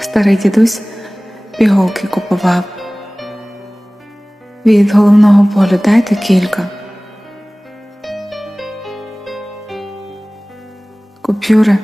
Старий дідусь пігулки купував. Від головного болю дайте кілька. Купюри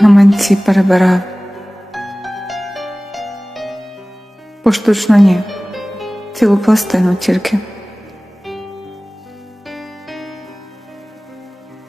гаманці перебирав. Поштучно ні, цілу пластину тільки.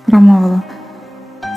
Промовила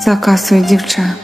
за касою дівча.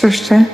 Що ще?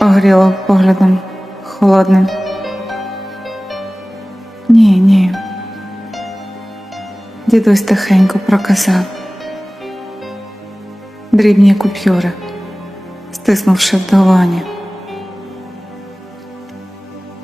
Огріло поглядом холодним. Ні, ні. Дідусь тихенько проказав. Дрібні купюри, стиснувши в долоні.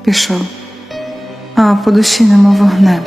Пішов, а по душі немов вогнем.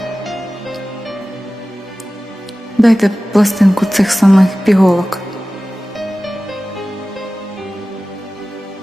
Дайте пластинку цих самих пігулок.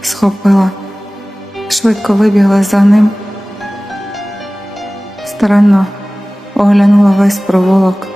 Схопила, швидко вибігла за ним, старанно оглянула весь провулок.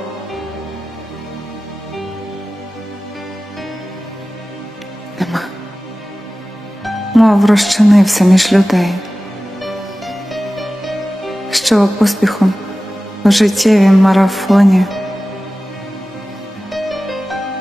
Нема. Мов розчинився між людей, що поспіхом у життєвім марафоні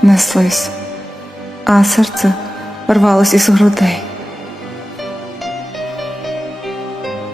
неслись, а серце рвалось із грудей.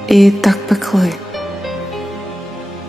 І так пекли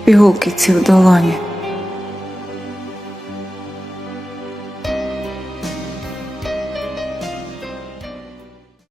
пігулки ці в долоні.